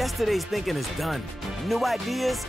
Yesterday's thinking is done. New ideas?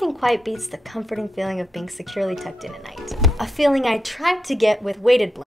Nothing quite beats the comforting feeling of being securely tucked in at night. A feeling I tried to get with weighted blankets.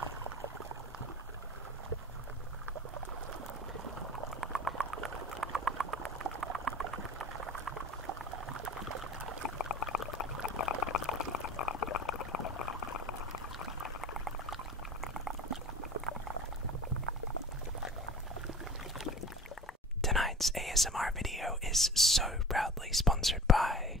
Tonight's ASMR video is so proudly sponsored by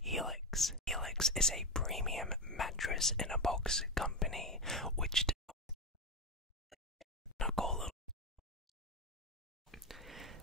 Helix. Helix is a premium mattress in a box company which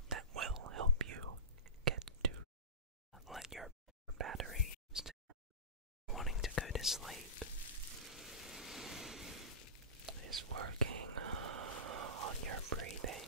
that will help you get to let your battery wanting to go to sleep is working on your breathing.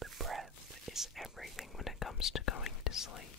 The breath is everything when it comes to going to sleep.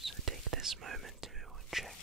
So take this moment to check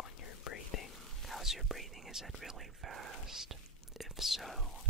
on your breathing. How's your breathing? Is it really fast? If so,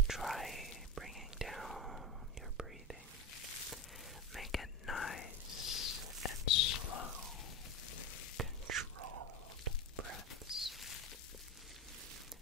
try bringing down your breathing. Make it nice and slow, controlled breaths.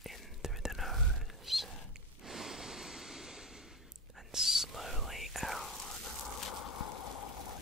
In through the nose and slowly out.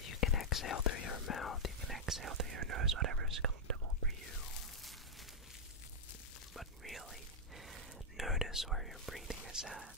You can exhale through your mouth, you can exhale through your nose, whatever is comfortable for you. But really, notice where your breathing is at,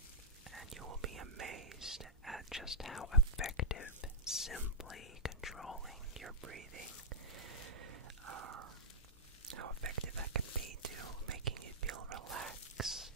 and you will be amazed at just how effective simply controlling your breathing, uh, how effective that can be to making you feel relaxed,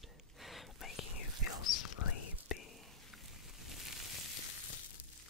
making you feel sleepy.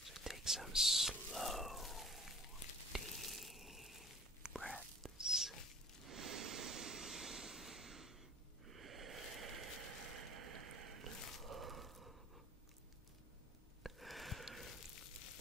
So take some slow, deep breaths.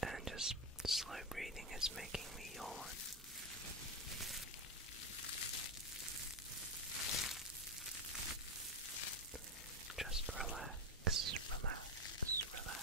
And just slow breathing is making me yawn. Just relax, relax, relax.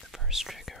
The first trigger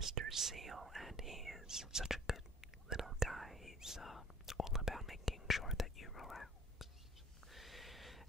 Mr. Seal, and he is such a good little guy. He's uh, all about making sure that you relax.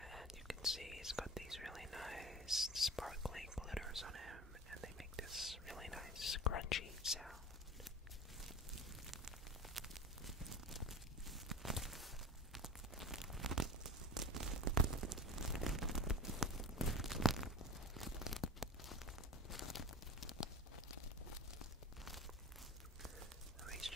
And you can see he's got these really nice sparkly glitters on him, and they make this really nice crunchy sound.